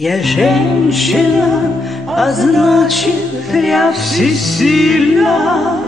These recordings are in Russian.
Я женщина, а значит я всесильна,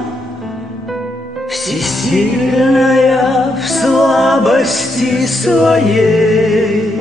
Всесильная в слабости своей.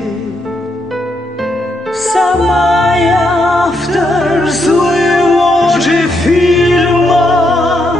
Сама я автор своего же фильма,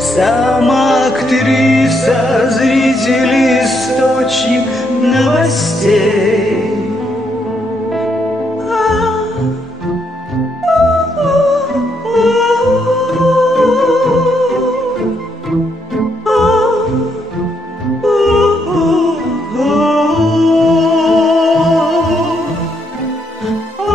Сама актриса, зритель, источник новостей.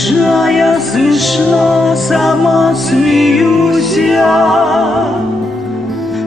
Конечно, я смешна, сама смеюсь я.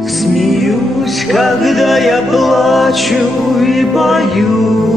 Смеюсь, когда я плачу и пою.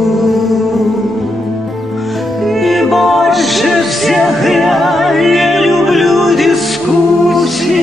И больше всех я не люблю дискуссии.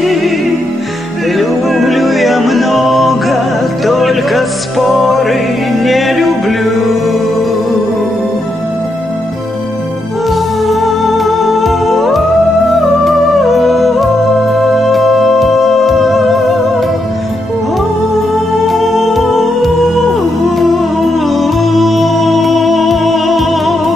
Люблю я много, только споры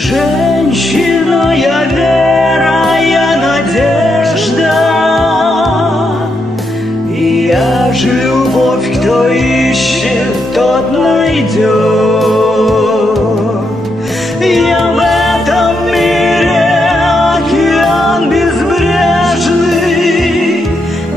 женщина, я вера, я надежда. Я же любовь, кто ищет, тот найдет. Я в этом мире океан безбрежный.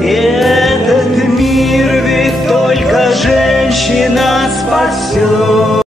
И этот мир ведь только женщина спасет.